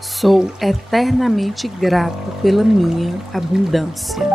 Sou eternamente grato pela minha abundância.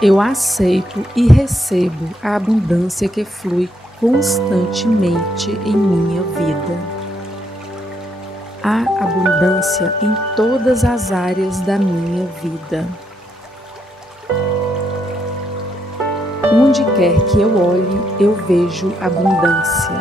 Eu aceito e recebo a abundância que flui constantemente em minha vida. Há abundância em todas as áreas da minha vida. Onde quer que eu olhe, eu vejo abundância.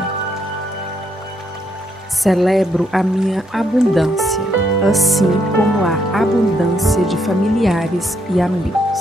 Celebro a minha abundância, assim como a abundância de familiares e amigos.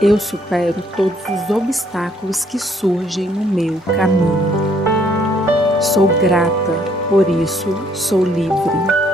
Eu supero todos os obstáculos que surgem no meu caminho. Sou grata, por isso sou livre.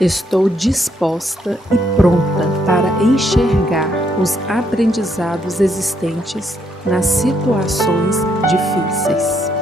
Estou disposta e pronta para enxergar os aprendizados existentes nas situações difíceis.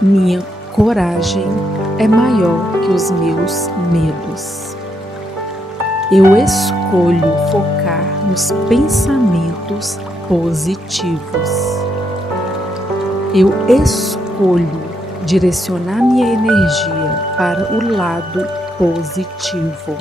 Minha coragem é maior que os meus medos. Eu escolho focar nos pensamentos positivos. Eu escolho direcionar minha energia para o lado positivo.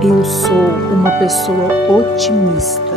Eu sou uma pessoa otimista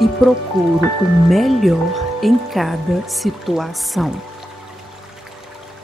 e procuro o melhor em cada situação.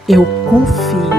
Eu confio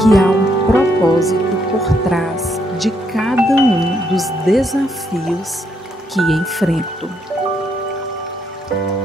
que há um propósito por trás de cada um dos desafios que enfrento.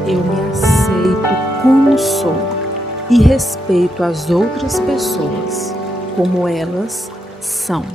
Eu me aceito como sou e respeito as outras pessoas como elas são.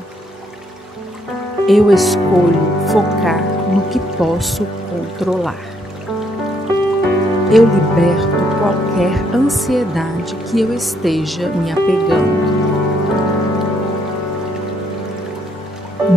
Eu escolho focar no que posso controlar. Eu liberto qualquer ansiedade que eu esteja me apegando.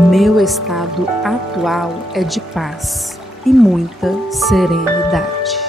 Meu estado atual é de paz e muita serenidade.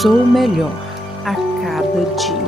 Sou melhor a cada dia.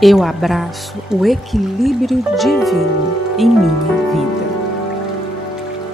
Eu abraço o equilíbrio divino em minha vida.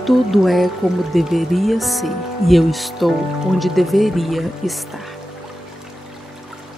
Tudo é como deveria ser e eu estou onde deveria estar.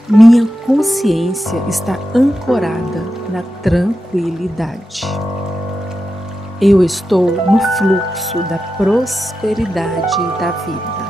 Minha consciência está ancorada na tranquilidade. Eu estou no fluxo da prosperidade da vida.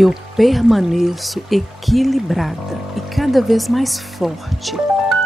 Eu permaneço equilibrada e cada vez mais forte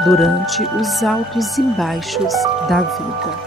durante os altos e baixos da vida.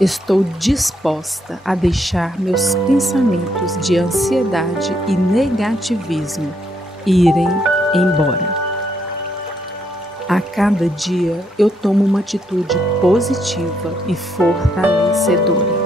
Estou disposta a deixar meus pensamentos de ansiedade e negativismo irem embora. A cada dia eu tomo uma atitude positiva e fortalecedora.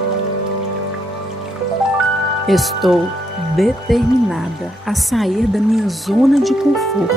Estou determinada a sair da minha zona de conforto,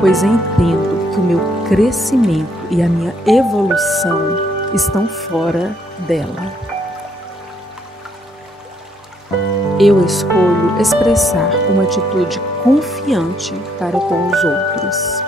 pois entendo que o meu crescimento e a minha evolução estão fora dela. Eu escolho expressar uma atitude confiante para com os outros.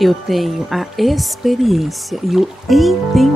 Eu tenho a experiência e o entendimento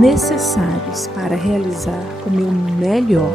necessários para realizar o meu melhor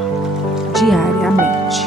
diariamente.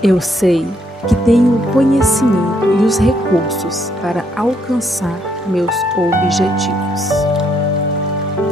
Eu sei que tenho o conhecimento e os recursos para alcançar meus objetivos.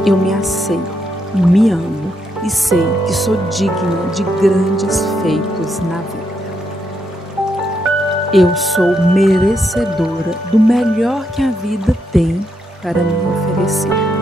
Eu me aceito, me amo e sei que sou digna de grandes feitos na vida. Eu sou merecedora do melhor que a vida tem para me oferecer.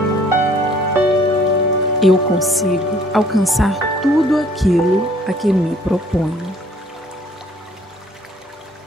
Eu consigo alcançar tudo aquilo a que me proponho.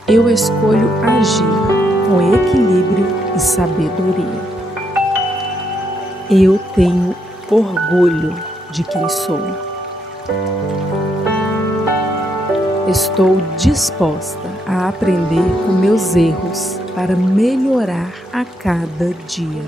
Eu escolho agir com equilíbrio e sabedoria. Eu tenho orgulho de quem sou. Estou disposta a aprender com meus erros para melhorar a cada dia.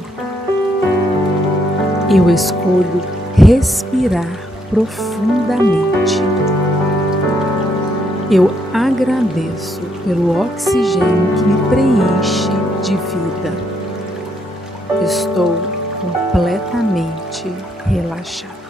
Eu escolho respirar profundamente. Eu agradeço pelo oxigênio que me preenche de vida. Estou completamente relaxado.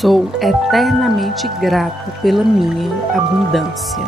Sou eternamente grata pela minha abundância.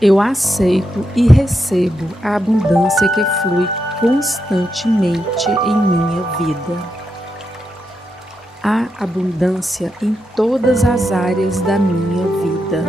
Eu aceito e recebo a abundância que flui constantemente em minha vida. Há abundância em todas as áreas da minha vida.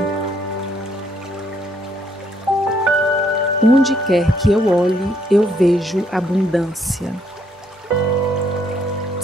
Onde quer que eu olhe, eu vejo abundância.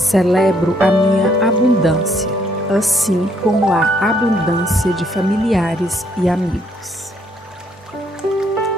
Celebro a minha abundância, assim como a abundância de familiares e amigos.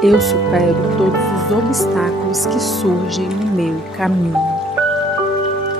Eu supero todos os obstáculos que surgem no meu caminho.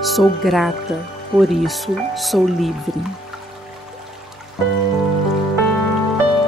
Sou grata, por isso sou livre.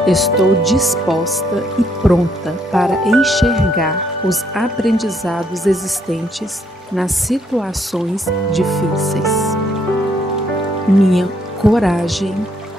Estou disposta e pronta para enxergar os aprendizados existentes nas situações difíceis. Minha coragem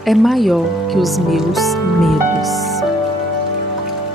é maior que os meus medos.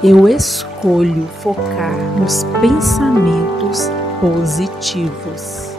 Eu escolho focar nos pensamentos positivos.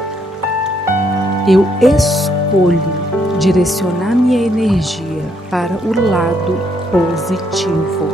Eu escolho direcionar minha energia para o lado positivo.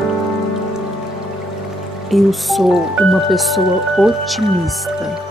Eu sou uma pessoa otimista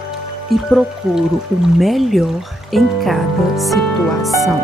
e procuro o melhor em cada situação.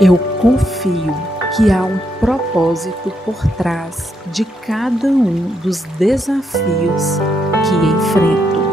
Eu confio que há um propósito por trás de cada um dos desafios que enfrento.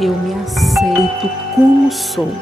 Eu me aceito como sou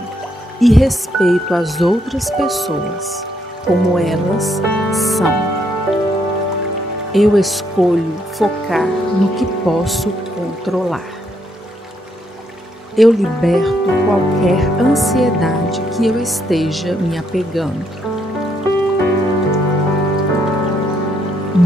e respeito as outras pessoas como elas são. Eu escolho focar no que posso controlar. Eu liberto qualquer ansiedade que eu esteja me apegando.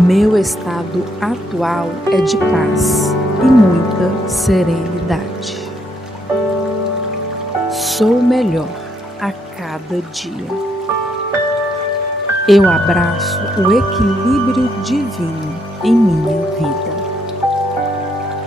Meu estado atual é de paz e muita serenidade. Sou melhor a cada dia. Eu abraço o equilíbrio divino em minha vida.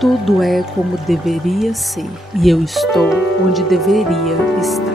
Tudo é como deveria ser e eu estou onde deveria estar.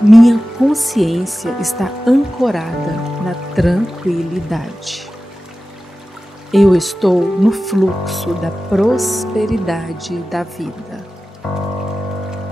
Minha consciência está ancorada na tranquilidade. Eu estou no fluxo da prosperidade da vida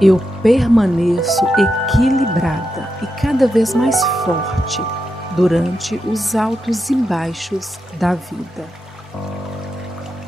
eu permaneço equilibrada e cada vez mais forte durante os altos e baixos da vida.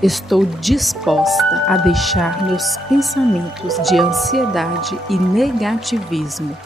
Estou disposta a deixar meus pensamentos de ansiedade e negativismo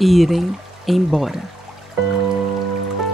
irem embora.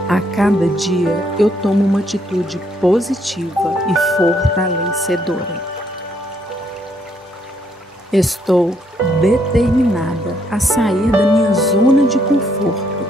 A cada dia eu tomo uma atitude positiva e fortalecedora. Estou determinada a sair da minha zona de conforto,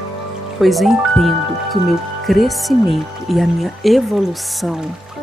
pois entendo que o meu crescimento e a minha evolução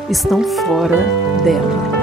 estão fora dela.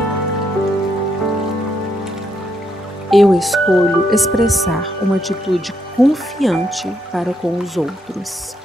Eu escolho expressar uma atitude confiante para com os outros.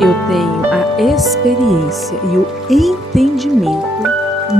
Eu tenho a experiência e o entendimento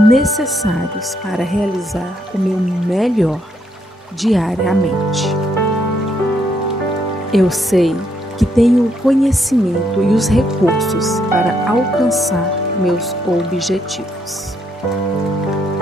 necessários para realizar o meu melhor diariamente. Eu sei que tenho o conhecimento e os recursos para alcançar meus objetivos.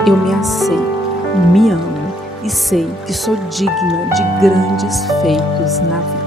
Eu me aceito, me amo e sei que sou digna de grandes feitos na vida.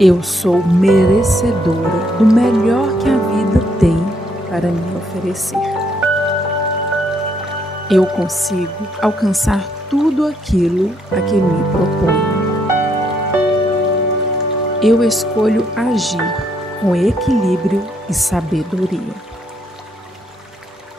Eu sou merecedora do melhor que a vida tem para me oferecer. Eu consigo alcançar tudo aquilo a que me proponho. Eu escolho agir com equilíbrio e sabedoria.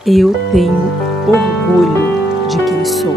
Eu tenho orgulho de quem sou.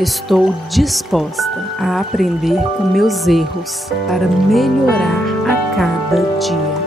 Estou disposta a aprender com meus erros para melhorar a cada dia.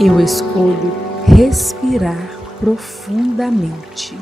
Eu escolho respirar profundamente.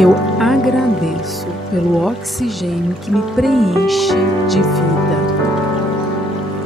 Eu agradeço pelo oxigênio que me preenche de vida.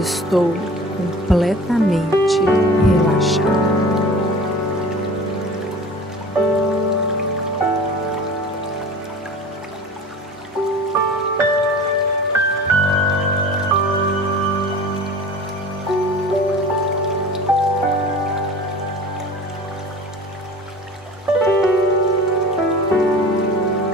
Estou completamente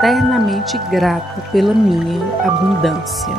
eternamente grata pela minha abundância.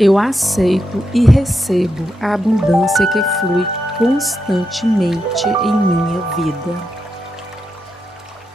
Eu aceito e recebo a abundância que flui constantemente em minha vida.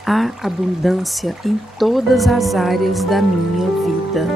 Há abundância em todas as áreas da minha vida.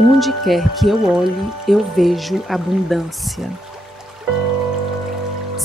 Onde quer que eu olhe, eu vejo abundância.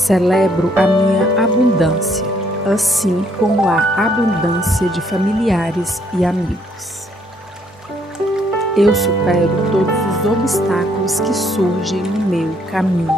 Celebro a minha abundância, assim como a abundância de familiares e amigos. Eu supero todos os obstáculos que surgem no meu caminho.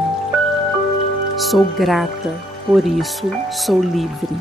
Sou grata, por isso sou livre.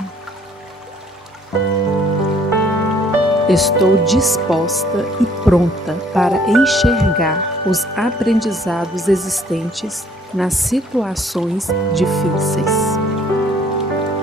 Estou disposta e pronta para enxergar os aprendizados existentes nas situações difíceis.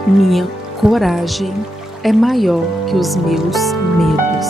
Minha coragem é maior que os meus medos.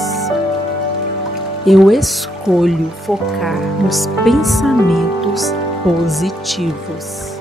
Eu escolho focar nos pensamentos positivos.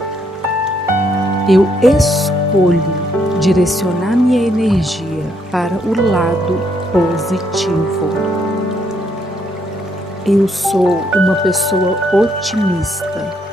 Eu escolho direcionar minha energia para o lado positivo. Eu sou uma pessoa otimista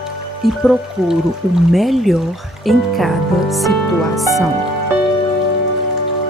e procuro o melhor em cada situação.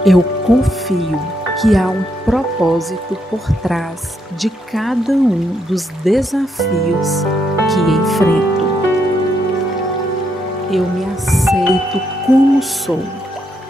Eu confio que há um propósito por trás de cada um dos desafios que enfrento. Eu me aceito como sou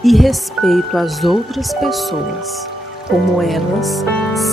e respeito as outras pessoas como elas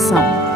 são.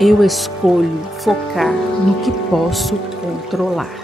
Eu escolho focar no que posso controlar.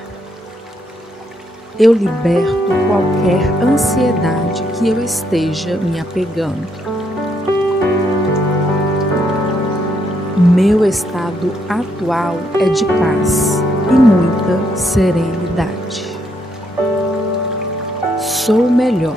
Eu liberto qualquer ansiedade que eu esteja me apegando. Meu estado atual é de paz e muita serenidade. Sou melhor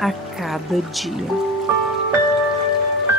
a cada dia.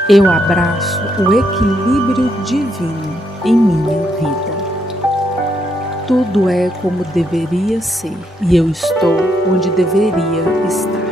Eu abraço o equilíbrio divino em minha vida. Tudo é como deveria ser e eu estou onde deveria estar.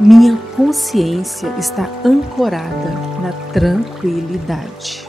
Minha consciência está ancorada na tranquilidade.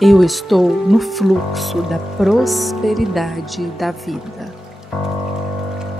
Eu estou no fluxo da prosperidade da vida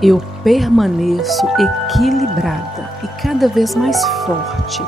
eu permaneço equilibrada e cada vez mais forte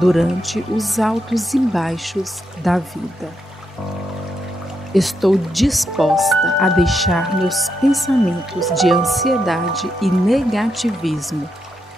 durante os altos e baixos da vida. Estou disposta a deixar meus pensamentos de ansiedade e negativismo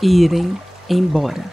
irem embora.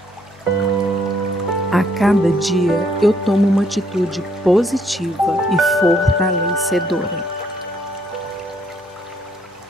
A cada dia eu tomo uma atitude positiva e fortalecedora.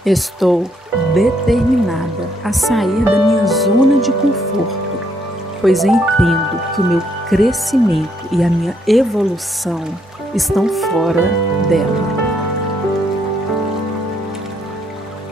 Estou determinada a sair da minha zona de conforto, pois entendo que o meu crescimento e a minha evolução estão fora dela.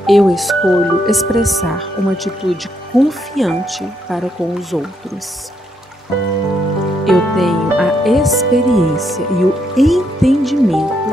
Eu escolho expressar uma atitude confiante para com os outros. Eu tenho a experiência e o entendimento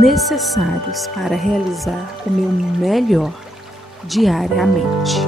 necessários para realizar o meu melhor diariamente.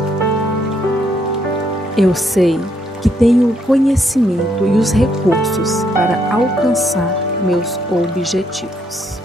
Eu sei que tenho o conhecimento e os recursos para alcançar meus objetivos.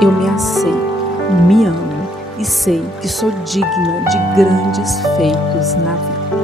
Eu me aceito, me amo e sei que sou digna de grandes feitos na vida.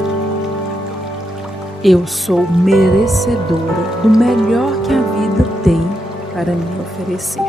Eu sou merecedora do melhor que a vida tem para me oferecer.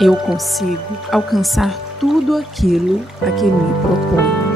Eu consigo alcançar tudo aquilo a que me proponho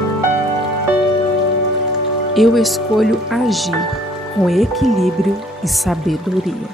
eu escolho agir com equilíbrio e sabedoria.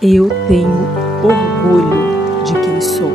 Eu tenho orgulho de quem sou.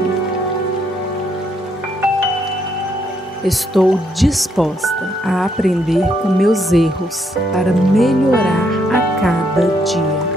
Estou disposta a aprender com meus erros para melhorar a cada dia.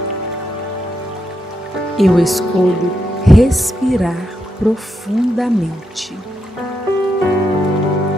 Eu escolho respirar profundamente.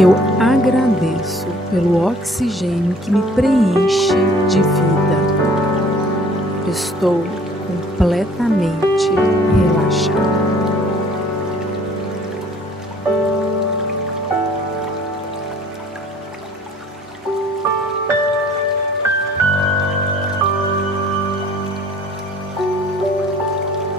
Eu agradeço pelo oxigênio que me preenche de vida. Estou completamente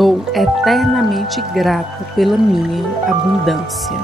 Sou eternamente grata pela minha abundância.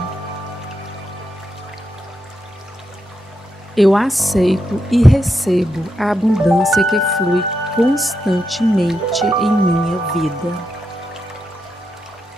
Eu aceito e recebo a abundância que flui constantemente em minha vida.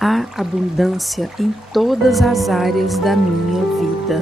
Há abundância em todas as áreas da minha vida.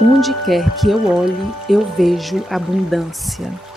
Onde quer que eu olhe, eu vejo abundância.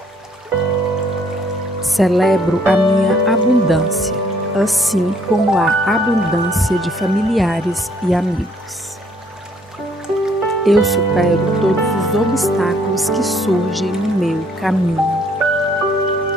Celebro a minha abundância, assim como a abundância de familiares e amigos. Eu supero todos os obstáculos que surgem no meu caminho.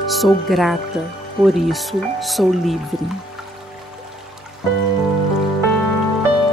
Sou grata, por isso sou livre.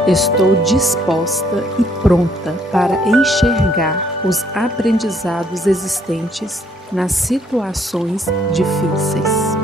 Estou disposta e pronta para enxergar os aprendizados existentes nas situações difíceis.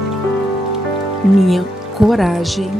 Minha coragem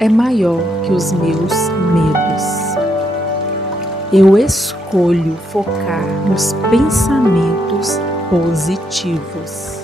é maior que os meus medos. Eu escolho focar nos pensamentos positivos.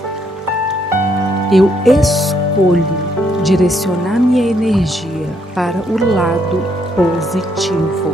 Eu escolho direcionar minha energia para o lado positivo.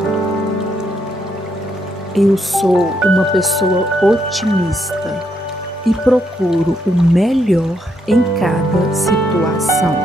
Eu sou uma pessoa otimista e procuro o melhor em cada situação.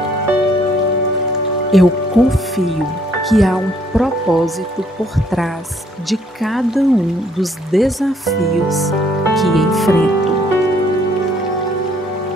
Eu confio que há um propósito por trás de cada um dos desafios que enfrento.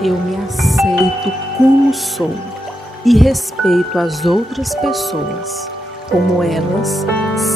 Eu me aceito como sou e respeito as outras pessoas como elas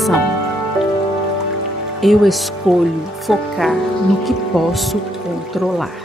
são. Eu escolho focar no que posso controlar.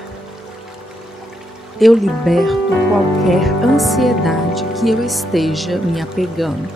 Eu liberto qualquer ansiedade que eu esteja me apegando.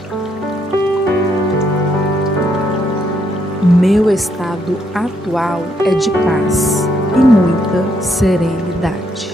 Meu estado atual é de paz e muita serenidade.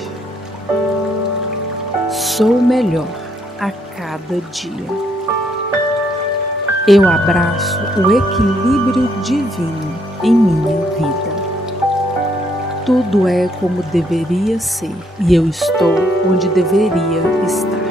Sou melhor a cada dia. Eu abraço o equilíbrio divino em minha vida. Tudo é como deveria ser e eu estou onde deveria estar.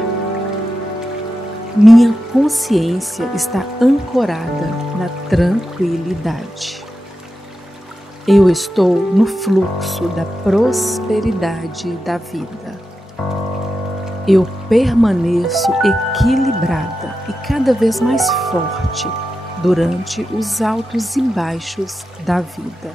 Minha consciência está ancorada na tranquilidade. Eu estou no fluxo da prosperidade da vida eu permaneço equilibrada e cada vez mais forte durante os altos e baixos da vida.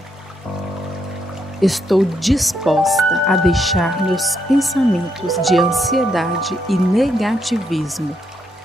Estou disposta a deixar meus pensamentos de ansiedade e negativismo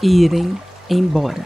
irem embora.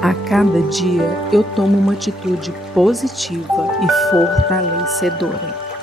A cada dia eu tomo uma atitude positiva e fortalecedora.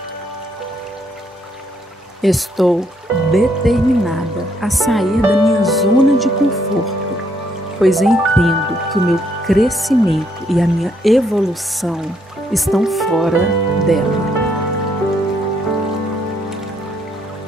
Estou determinada a sair da minha zona de conforto pois entendo que o meu crescimento e a minha evolução estão fora dela.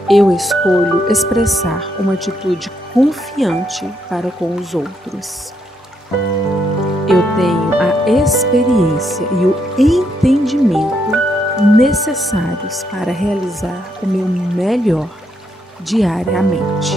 Eu escolho expressar uma atitude confiante para com os outros. Eu tenho a experiência e o entendimento necessários para realizar o meu melhor diariamente.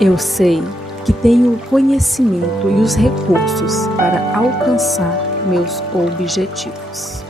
Eu sei que tenho o conhecimento e os recursos para alcançar meus objetivos.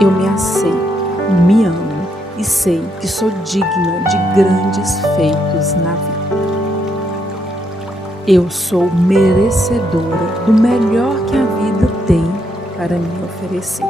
Eu me aceito, me amo e sei que sou digna de grandes feitos na vida. Eu sou merecedora do melhor que a vida tem para me oferecer.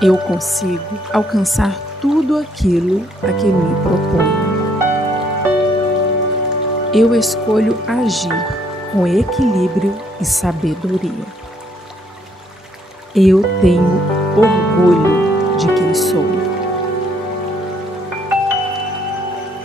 Eu consigo alcançar tudo aquilo a que me proponho. Eu escolho agir com equilíbrio e sabedoria. Eu tenho orgulho de quem sou.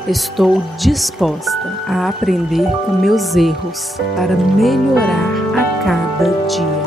Estou disposta a aprender com meus erros para melhorar a cada dia.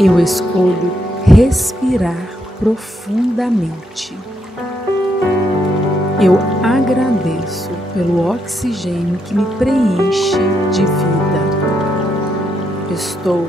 Eu escolho respirar profundamente. Eu agradeço pelo oxigênio que me preenche de vida. Estou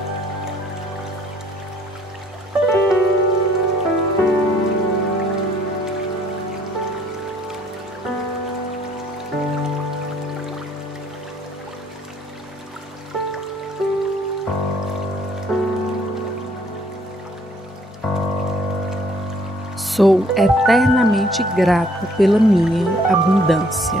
eternamente grata pela minha abundância.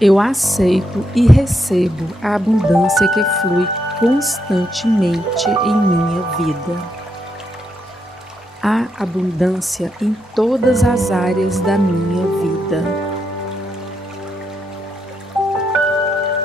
Eu aceito e recebo a abundância que flui constantemente em minha vida. Há abundância em todas as áreas da minha vida.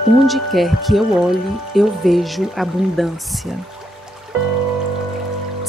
Onde quer que eu olhe, eu vejo abundância.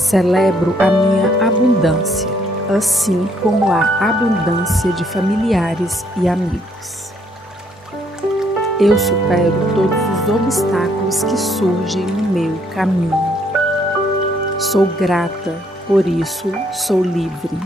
Celebro a minha abundância, assim como a abundância de familiares e amigos. Eu supero todos os obstáculos que surgem no meu caminho. Sou grata, por isso sou livre.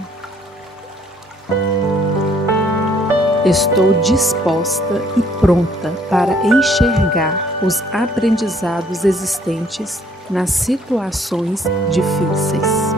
Estou disposta e pronta para enxergar os aprendizados existentes nas situações difíceis.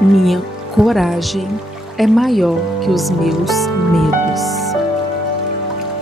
Minha coragem é maior que os meus medos.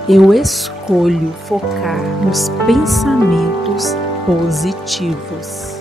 Eu escolho focar nos pensamentos positivos.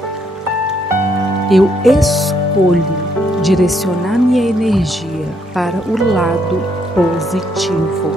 Eu escolho direcionar minha energia para o lado positivo.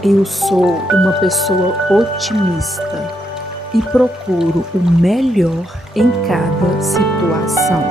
Eu sou uma pessoa otimista e procuro o melhor em cada situação.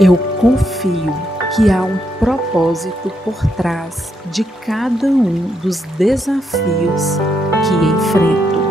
Eu confio que há um propósito por trás de cada um dos desafios que enfrento.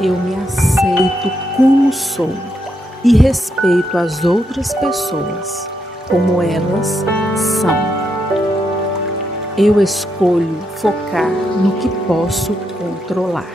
Eu me aceito como sou e respeito as outras pessoas como elas são. Eu escolho focar no que posso controlar.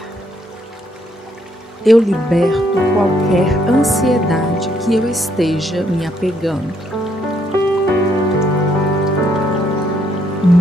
Eu liberto qualquer ansiedade que eu esteja me apegando.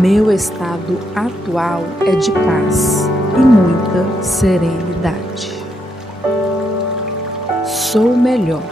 Meu estado atual é de paz e muita serenidade. Sou melhor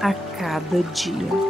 a cada dia.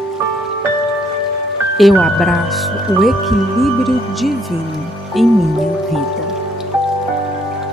Eu abraço o equilíbrio divino em minha vida.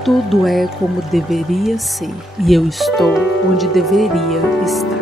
Tudo é como deveria ser e eu estou onde deveria estar.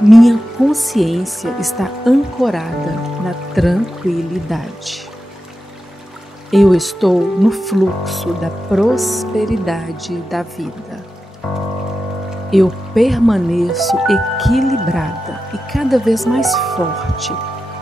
Minha consciência está ancorada na tranquilidade. Eu estou no fluxo da prosperidade da vida. Eu permaneço equilibrada e cada vez mais forte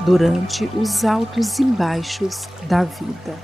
durante os altos e baixos da vida.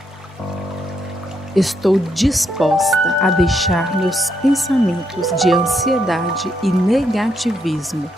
Estou disposta a deixar meus pensamentos de ansiedade e negativismo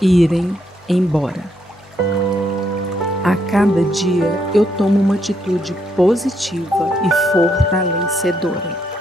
irem embora. A cada dia eu tomo uma atitude positiva e fortalecedora.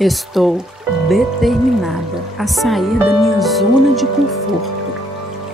Estou determinada a sair da minha zona de conforto,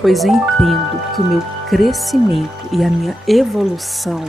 pois entendo que o meu crescimento e a minha evolução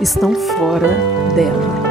estão fora dela.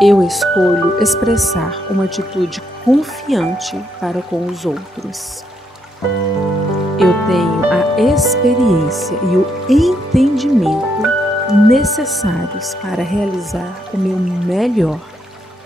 Eu escolho expressar uma atitude confiante para com os outros. Eu tenho a experiência e o entendimento necessários para realizar o meu melhor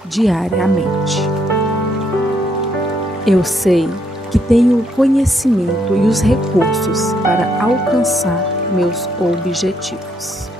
diariamente. Eu sei que tenho o conhecimento e os recursos para alcançar meus objetivos.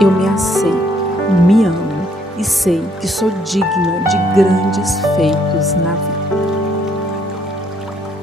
Eu me aceito, me amo e sei que sou digna de grandes feitos na vida.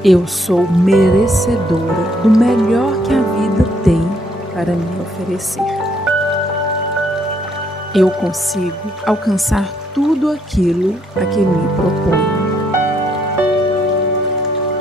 Eu sou merecedora do melhor que a vida para me oferecer. Eu consigo alcançar tudo aquilo a que me proponho.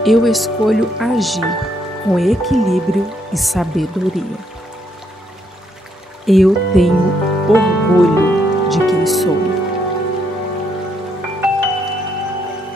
Eu escolho agir com equilíbrio e sabedoria. Eu tenho orgulho de quem sou.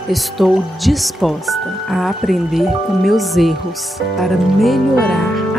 Estou disposta a aprender com meus erros para melhorar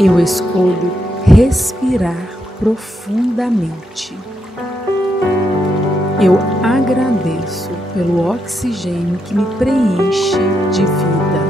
Eu escolho respirar profundamente. Eu agradeço pelo oxigênio que me preenche de vida.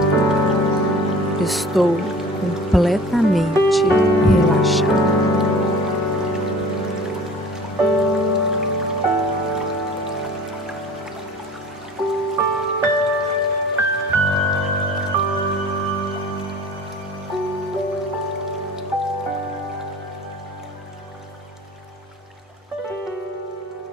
Estou completamente relaxado.